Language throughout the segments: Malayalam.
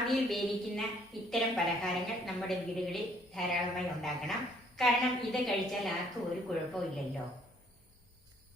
ആവിയിൽ വേവിക്കുന്ന ഇത്തരം പലഹാരങ്ങൾ നമ്മുടെ വീടുകളിൽ ധാരാളമായി ഉണ്ടാക്കണം കാരണം ഇത് കഴിച്ചാൽ ആർക്കും ഒരു കുഴപ്പമില്ലല്ലോ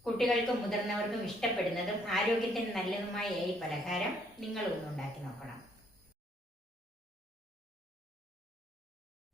കുട്ടികൾക്കും മുതിർന്നവർക്കും ഇഷ്ടപ്പെടുന്നതും ആരോഗ്യത്തിന് നല്ലതുമായ ഈ പലഹാരം നിങ്ങൾ ഒന്നുണ്ടാക്കി നോക്കണം.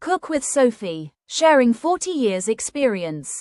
Cook with Sophie, sharing 40 years' experience.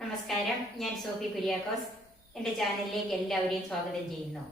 നമസ്കാരം ഞാൻ സോഫി കുര്യാക്കോസ് എന്റെ ചാനലിലേക്ക് എല്ലാവരെയും സ്വാഗതം ചെയ്യുന്നു.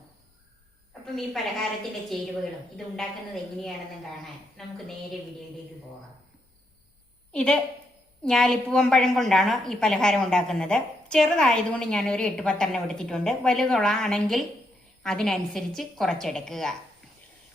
അപ്പം ഈ പലഹാരത്തിന്റെ ചേരുവകളും ഇത് ഉണ്ടാക്കുന്നത് എങ്ങനെയാണെന്ന് കാണാൻ നമുക്ക് നേരെ വീഡിയോയിലേക്ക് പോകാം ഇത് ഞാലിപ്പൂവൻ പഴം കൊണ്ടാണ് ഈ പലഹാരം ഉണ്ടാക്കുന്നത്. ചെറുതായതുകൊണ്ട് ഞാൻ ഒരു എട്ട് പത്തെണ്ണം എടുത്തിട്ടുണ്ട്. വലുതുള്ളാണെങ്കിൽ അതിനനുസരിച്ച് കുറച്ചെടുക്കുക.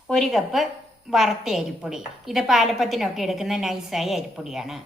ഒരു കപ്പ് വറുത്ത അരിപ്പൊടി. ഇത് പാലപ്പത്തിനൊക്കെ എടുക്കുന്ന നൈസായ അരിപ്പൊടിയാണ്.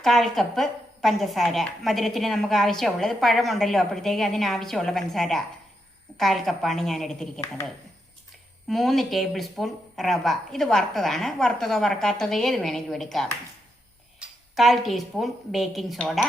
കാൽ കപ്പ് പഞ്ചസാര. മധുരത്തിന് നമുക്ക് ആവശ്യമുള്ളത് പഴമുണ്ടല്ലോ അപ്പോഴത്തേക്ക് അതിനാവശ്യമുള്ള പഞ്ചസാര കാൽ കപ്പാണ് ഞാൻ എടുത്തിരിക്കുന്നത് മൂന്ന് ടേബിൾ സ്പൂൺ റവ. ഇത് വറുത്തതാണ്. വറുത്തതോ വറുക്കാത്തതോ ഏത് വേണമെങ്കിലും എടുക്കാം. കാൽ ടീസ്പൂൺ ബേക്കിംഗ് സോഡ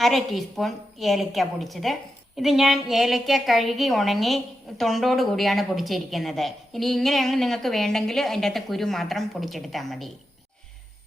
അര ടീസ്പൂൺ ഏലക്ക പൊടിച്ചത്. ഇത് ഞാൻ ഏലക്ക കഴുകി ഉണങ്ങി തൊണ്ടോട് കൂടിയാണ് പൊടിച്ചിരിക്കുന്നത്. ഇനി ഇങ്ങനെ അങ്ങ് നിങ്ങൾക്ക് വേണ്ടെങ്കിൽ അതിന്റെ അകത്ത് കുരു മാത്രം പൊടിച്ചെടുത്താൽ മതി.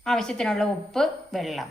ആവശ്യത്തിനുള്ള ഉപ്പ് വെള്ളം.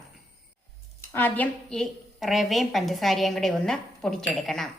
ആദ്യം ഈ റവയും പഞ്ചസാരയും കൂടി ഒന്ന് പൊടിച്ചെടുക്കണം.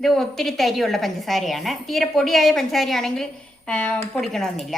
ഇത് ഒത്തിരി തരിയുള്ള പഞ്ചസാരയാണ്. തീരെ പൊടിയായ പഞ്ചസാരയാണെങ്കിൽ പൊടിക്കണമെന്നില്ല.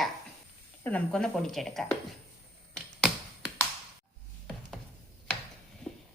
ഇത് നമുക്കൊന്ന് പൊടിച്ചെടുക്കാം.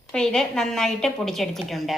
അപ്പോൾ ഇത് നന്നായിട്ട് പൊടിച്ചെടുത്തിട്ടുണ്ട്.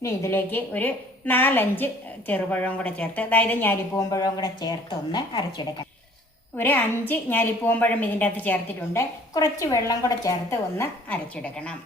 ഇനി ഇതിലേക്ക് ഒരു നാലഞ്ച് ചെറുപഴവും കൂടെ ചേർത്ത് അതായത് ഞാലിപ്പൂവൻ പഴവും കൂടെ ചേർത്ത് ഒന്ന് അരച്ചെടുക്കാം. ഒരു അഞ്ച് ഞാലിപ്പൂവൻ പഴം ഇതിന്റെ അകത്ത് ചേർത്തിട്ടുണ്ട്. കുറച്ച് വെള്ളം കൂടെ ചേർത്ത് ഒന്ന് അരച്ചെടുക്കണം.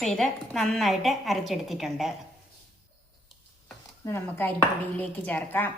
അപ്പം ഇത് നന്നായിട്ട് അരച്ചെടുത്തിട്ടുണ്ട്. ഇത് നമുക്ക് അരിപ്പൊടിയിലേക്ക് ചേർക്കാം.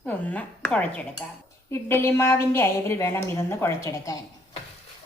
ഇതൊന്ന് കുഴച്ചെടുക്കാം. ഇഡ്ഡലി മാവിന്റെ അയവിൽ വേണം ഇതൊന്ന് കുഴച്ചെടുക്കാൻ.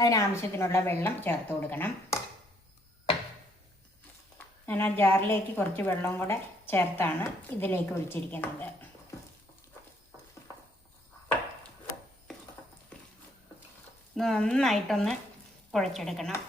അതിനാവശ്യത്തിനുള്ള വെള്ളം ചേർത്ത് കൊടുക്കണം. ഞാൻ ആ ജാറിലേക്ക് കുറച്ച് വെള്ളം കൂടെ ചേർത്താണ് ഇതിലേക്ക് ഒഴിച്ചിരിക്കുന്നത്. നന്നായിട്ടൊന്ന് കുഴച്ചെടുക്കണം.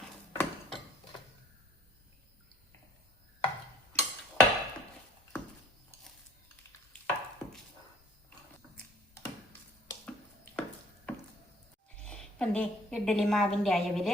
ഇപ്പം ഇഡ്ഡലി മാവിന്റെ അയവിൽ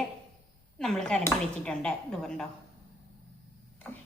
നമ്മൾ കലക്കി വെച്ചിട്ടുണ്ട്. ഇത് കണ്ടോ?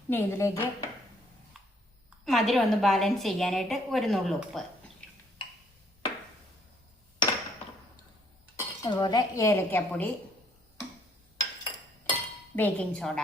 ഇനി ഇതിലേക്ക് മധുരം ഒന്ന് ബാലൻസ് ചെയ്യാനായിട്ട് ഒരു നുള്ളുപ്പ് അതുപോലെ ഏലക്കാപ്പൊടി ബേക്കിംഗ് സോഡ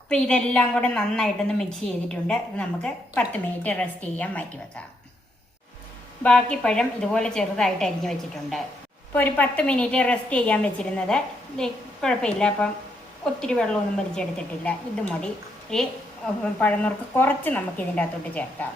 അപ്പോൾ ഇതെല്ലാം കൂടെ നന്നായിട്ടൊന്ന് മിക്സ് ചെയ്തിട്ടുണ്ട്. ഇത് നമുക്ക് പത്ത് മിനിറ്റ് റെസ്റ്റ് ചെയ്യാൻ മാറ്റി വെക്കാം. ബാക്കി പഴം ഇതുപോലെ ചെറുതായിട്ട് അരിഞ്ഞു വെച്ചിട്ടുണ്ട്. ഇപ്പോൾ ഒരു പത്ത് മിനിറ്റ് റെസ്റ്റ് ചെയ്യാൻ വെച്ചിരുന്നത്. കുഴപ്പമില്ല. അപ്പം ഒത്തിരി വെള്ളമൊന്നും വലിച്ചെടുത്തിട്ടില്ല. ഇത് മതി. ഈ പഴനുറുക്ക് കുറച്ച് നമുക്ക് ഇതിന്റെ അകത്തോട്ട് ചേർക്കാം.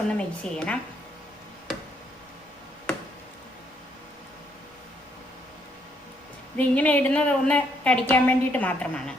ഒന്ന് മിക്സ് ചെയ്യണം. ഇത് ഇങ്ങനെ ഇടുന്നത് ഒന്ന് കടിക്കാൻ വേണ്ടിയിട്ട് മാത്രമാണ്.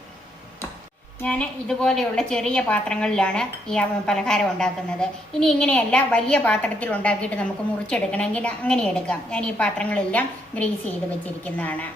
ഞാൻ ഇതുപോലെയുള്ള ചെറിയ പാത്രങ്ങളിലാണ് ഈ പലഹാരം ഉണ്ടാക്കുന്നത്. ഇനി ഇങ്ങനെയല്ല വലിയ പാത്രത്തിൽ ഉണ്ടാക്കിയിട്ട് നമുക്ക് മുറിച്ചെടുക്കണമെങ്കിൽ അങ്ങനെ എടുക്കാം. ഞാൻ ഈ പാത്രങ്ങളെല്ലാം ഗ്രീസ് ചെയ്ത് വെച്ചിരിക്കുന്നതാണ്.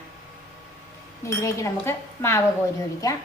ഇതിലേക്ക് നമുക്ക് മാവ് കോരി ഒഴിക്കാം.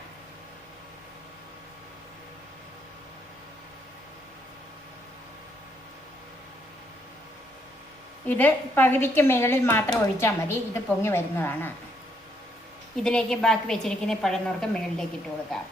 ഇത് പകുതിക്ക് മുകളിൽ മാത്രം ഒഴിച്ചാൽ മതി. ഇത് പൊങ്ങി വരുന്നതാണ്. ഇതിലേക്ക് ബാക്കി വെച്ചിരിക്കുന്ന പഴന്നൂർക്ക് മുകളിലേക്ക് ഇട്ട് കൊടുക്കാം.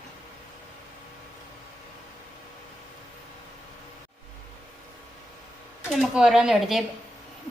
നമുക്ക് ഓരോന്നും എടുത്ത്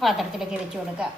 പാത്രത്തിലേക്ക് വെച്ച് കൊടുക്കാം.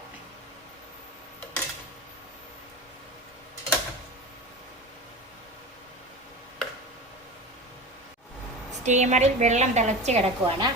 സ്റ്റീമറിൽ വെള്ളം തിളച്ച് കിടക്കുവാണ്.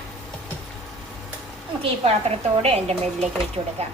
നമുക്ക് ഈ പാത്രത്തോടെ അതിന്റെ മേലിലേക്ക് വെച്ച് കൊടുക്കാം.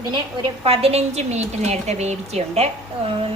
ഇതിന് ഒരു പതിനഞ്ച് മിനിറ്റ് നേരത്തെ വേവിച്ചുണ്ട്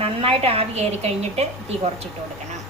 നന്നായിട്ട് ആവി കയറി കഴിഞ്ഞിട്ട് തീ കുറച്ചിട്ട് കൊടുക്കണം.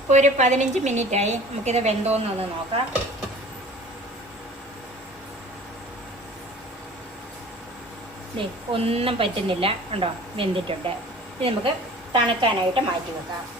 ഇപ്പോൾ ഒരു പതിനഞ്ച് മിനിറ്റായി നമുക്കിത് വെന്തോന്നൊന്ന് നോക്കാം. ഒന്നും പറ്റുന്നില്ല. ഉണ്ടോ വെന്തിട്ടുണ്ട്. ഇത് നമുക്ക് തണുക്കാനായിട്ട് മാറ്റി വെക്കാം.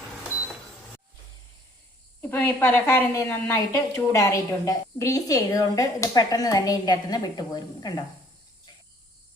ഇപ്പം ഈ പലഹാരം നന്നായിട്ട് ചൂടാറിയിട്ടുണ്ട്. ഗ്രീസ് ചെയ്തുകൊണ്ട് ഇത് പെട്ടെന്ന് തന്നെ ഇതിന്റെ അകത്തുനിന്ന് വിട്ടുപോരും. കണ്ടോ?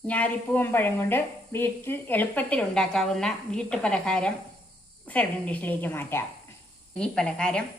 ഞാരിപ്പൂവും പഴം കൊണ്ട് വീട്ടിൽ എളുപ്പത്തിൽ ഉണ്ടാക്കാവുന്ന വീട്ടു പലഹാരം സെർവിങ് ഡിഷിലേക്ക് മാറ്റാം. ഈ പലഹാരം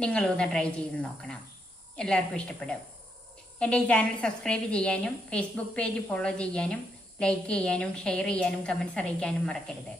നിങ്ങളൊന്ന് ട്രൈ ചെയ്ത് നോക്കണം. എല്ലാവർക്കും ഇഷ്ടപ്പെടും. എന്റെ ഈ ചാനൽ സബ്സ്ക്രൈബ് ചെയ്യാനും ഫേസ്ബുക്ക് പേജ് ഫോളോ ചെയ്യാനും ലൈക്ക് ചെയ്യാനും ഷെയർ ചെയ്യാനും കമൻസ് അറിയിക്കാനും മറക്കരുത്.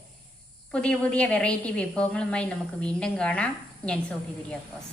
പുതിയ പുതിയ വെറൈറ്റി വിഭവങ്ങളുമായി നമുക്ക് വീണ്ടും കാണാം. ഞാൻ സോഫി കുര്യാക്കോസ്